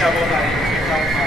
下播台，下播台。